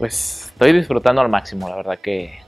Pues estoy disfrutando al máximo, la verdad que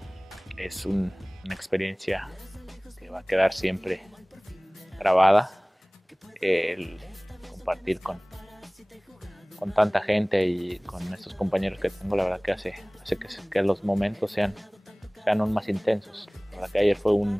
es una experiencia que va a quedar siempre grabada. El compartir con, con tanta gente y con estos compañeros que tengo, la verdad que hace, hace que, que los momentos sean, sean aún más intensos. La verdad que ayer fue un,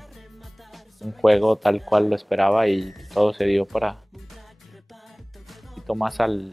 un juego tal cual lo esperaba y todo se dio para un poquito más al,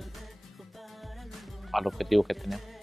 al objetivo que tenemos.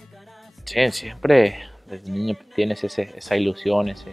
Sí, siempre desde niño tienes ese, esa ilusión, ese,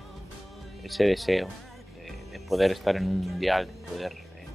ese deseo de, poder estar en un mundial, de poder eh,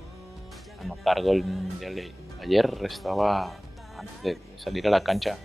anotar gol en un mundial. ayer estaba, antes de salir a la cancha,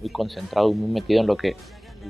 muy concentrado muy metido en lo que,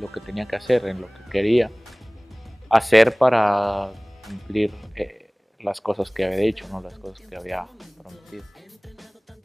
lo que tenía que hacer, en lo que quería hacer para cumplir eh, las cosas que había dicho, ¿no? las cosas que había prometido.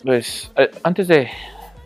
Pues eh, antes de,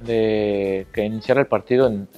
de que iniciara el partido, en,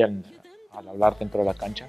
al, hablar dentro de la cancha,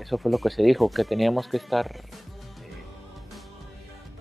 eso fue lo que se dijo, que teníamos que estar eh,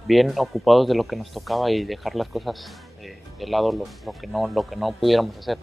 bien ocupados de lo que nos tocaba y dejar las cosas eh, de lado, lo, que no, lo que no pudiéramos hacer.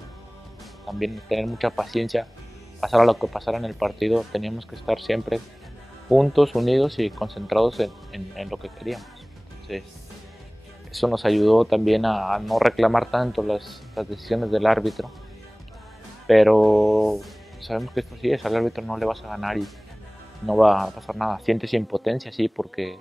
También tener mucha paciencia, pasar a lo que pasara en el partido, teníamos que estar siempre juntos, unidos y concentrados en, en lo que queríamos. Entonces, eso nos ayudó también a, no reclamar tanto las, decisiones del árbitro. Pero sabemos que esto sí es, al árbitro no le vas a ganar y no va a pasar nada. Sientes impotencia, sí, porque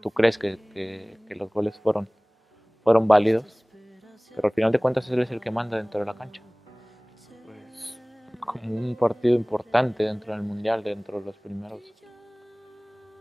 tú crees que, los goles fueron, fueron válidos, pero al final de cuentas él es el que manda dentro de la cancha. Pues como un partido importante dentro del Mundial, dentro de los primeros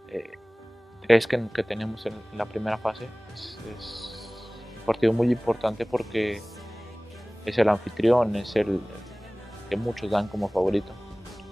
eh, tres que, tenemos en, la primera fase. Es, un partido muy importante porque es el anfitrión, es el que muchos dan como favorito,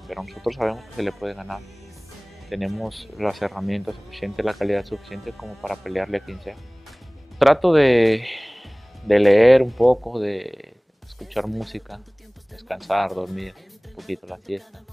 pero nosotros sabemos que se le puede ganar. Tenemos las herramientas suficientes, la calidad suficiente como para pelearle a quien sea. Trato de, leer un poco, de escuchar música, descansar, dormir un poquito la fiesta.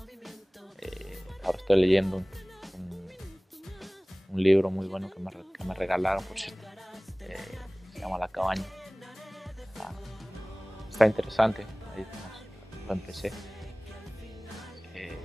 Eh, ahora estoy leyendo un libro muy bueno que me, que me regalaron, por cierto. Eh, se llama La Cabaña. Está, interesante, ahí empecé. Eh,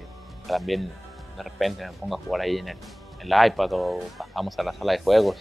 también de repente me pongo a jugar ahí en el, el iPad o bajamos a la sala de juegos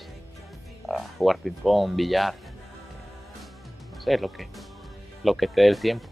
a jugar ping-pong, billar. Eh, no sé, lo que, lo que te dé el tiempo.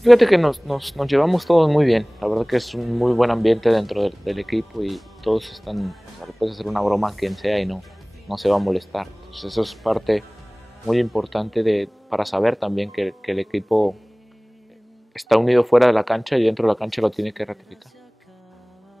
Fíjate que nos, nos, nos, llevamos todos muy bien. La verdad que es un muy buen ambiente dentro del, del equipo y todos están le puedes hacer una broma a quien sea y no, no se va a molestar. Entonces eso es parte muy importante de, para saber también que, el equipo está unido fuera de la cancha y dentro de la cancha lo tiene que ratificar.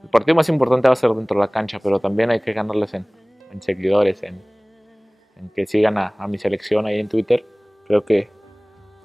El partido más importante va a ser dentro de la cancha, pero también hay que ganarles en, seguidores, en, que sigan a, mi selección ahí en Twitter. Creo que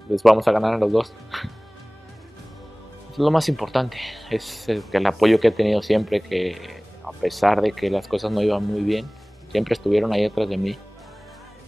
les vamos a ganar a los dos. lo más importante, es el, el apoyo que he tenido siempre, que a pesar de que las cosas no iban muy bien, siempre estuvieron ahí atrás de mí,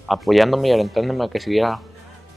apoyándome y alentándome a que siguiera,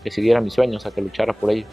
que siguiera mis sueños, a que luchara por ellos.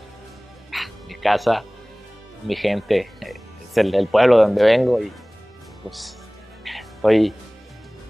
Casa, mi gente, es el pueblo donde vengo y pues estoy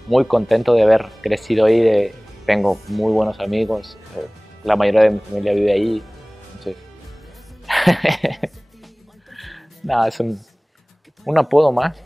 muy contento de haber crecido ahí, de, tengo muy buenos amigos, eh, la mayoría de mi familia vive ahí. Nada, es un, un apodo más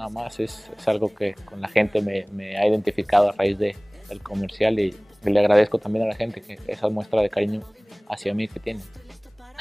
nada más, es, algo que con la gente me, ha identificado a raíz de, del comercial y le agradezco también a la gente que esa muestra de cariño hacia mí que tiene.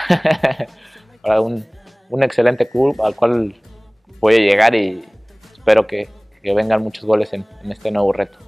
Un, un, excelente club al cual voy a llegar y espero que, que vengan muchos goles en, en este nuevo reto.